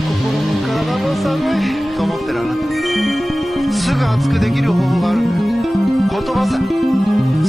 心も体も寒い。と思ってるあなたすぐ熱くできる方法があるんだよ。言葉さ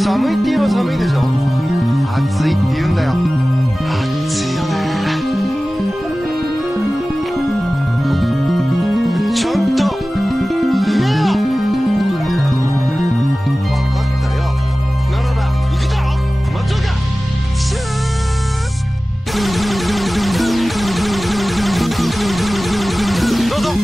寒いって言えば寒いでしょ。暑いって言うんだよ。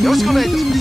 よろしくお願いいたします。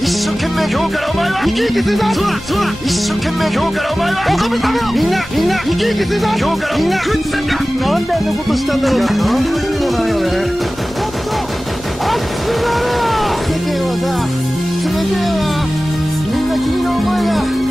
一生懸命今日からお前は生き生きす。るぞそうだそうだ一生懸命今日からお前はお米食べろみんなみんな生き生きす。るぞ今日からみんな食ってんだなんであんなことしたんだろういや何の意味もないよねもっと熱くなれよ世間はさ冷てえわみんな君の思いが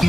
諦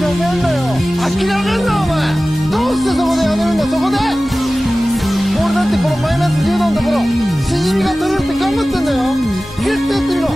めんなよ諦めんなお前どうしてそこでやめるんだそこで俺だってこのマイナス10度のところしじみが取れるって頑張ってんだよギュッてやってみろ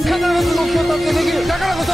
必ず目標達成できるだからこそ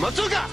松岡